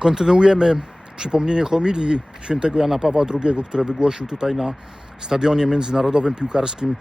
Kontynuujemy przypomnienie homilii świętego Jana Pawła II, które wygłosił tutaj na stadionie międzynarodowym piłkarskim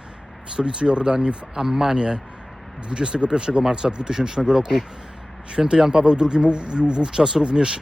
w stolicy Jordanii w Ammanie 21 marca 2000 roku. Święty Jan Paweł II mówił wówczas również: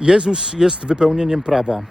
Jezus jest wypełnieniem prawa.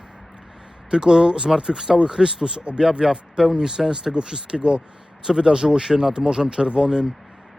Tylko zmartwychwstały Chrystus objawia w pełni sens tego wszystkiego, co wydarzyło się nad Morzem Czerwonym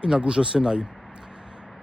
i na górze Synaj.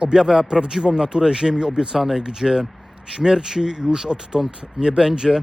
Objawia prawdziwą naturę ziemi obiecanej, gdzie śmierci już odtąd nie będzie.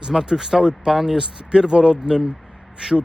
Zmartwychwstały Pan jest pierworodnym wśród,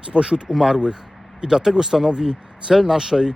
spośród umarłych i dlatego stanowi cel naszej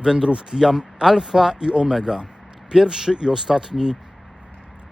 wędrówki. Jam alfa i omega, pierwszy i ostatni,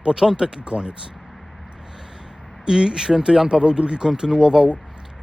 początek i koniec. I święty Jan Paweł II kontynuował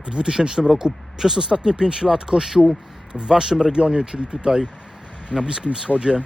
w 2000 roku przez ostatnie 5 lat Kościół w waszym regionie, czyli tutaj na Bliskim Wschodzie,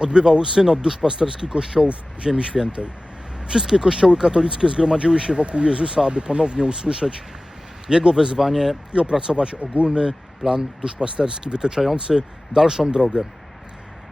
odbywał synod duszpasterski kościołów Ziemi Świętej. Wszystkie kościoły katolickie zgromadziły się wokół Jezusa, aby ponownie usłyszeć Jego wezwanie i opracować ogólny plan duszpasterski wytyczający dalszą drogę.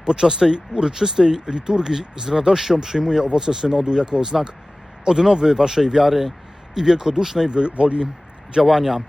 Podczas tej uroczystej liturgii z radością przyjmuję owoce synodu jako znak odnowy waszej wiary i wielkodusznej woli działania.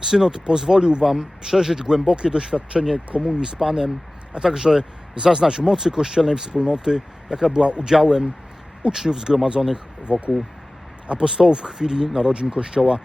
Synod pozwolił wam przeżyć głębokie doświadczenie komunii z Panem, a także zaznać mocy kościelnej wspólnoty, jaka była udziałem uczniów zgromadzonych wokół apostołów w chwili narodzin Kościoła.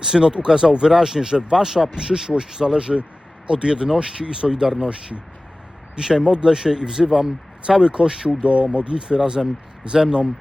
Synod ukazał wyraźnie, że wasza przyszłość zależy od jedności i solidarności. Dzisiaj modlę się i wzywam cały Kościół do modlitwy razem ze mną,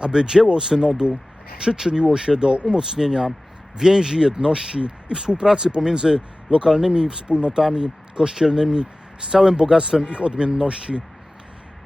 aby dzieło synodu przyczyniło się do umocnienia więzi, jedności i współpracy pomiędzy lokalnymi wspólnotami kościelnymi z całym bogactwem ich odmienności,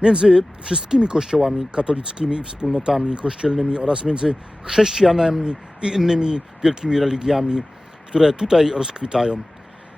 między wszystkimi kościołami katolickimi i wspólnotami kościelnymi oraz między chrześcijanami i innymi wielkimi religiami, które tutaj rozkwitają.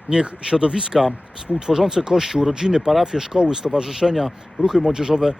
Niech środowiska współtworzące Kościół, rodziny, parafie, szkoły, stowarzyszenia, ruchy młodzieżowe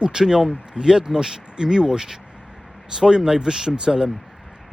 uczynią jedność i miłość swoim najwyższym celem.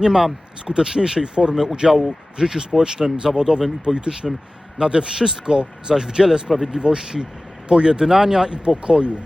Nie ma skuteczniejszej formy udziału w życiu społecznym, zawodowym i politycznym, nade wszystko zaś w dziele sprawiedliwości, pojednania i pokoju,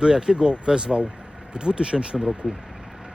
do jakiego wezwał w 2000 roku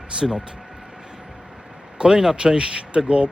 synod. Kolejna część tego,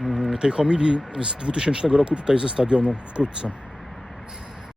mm, tej homilii z 2000 roku tutaj ze stadionu wkrótce.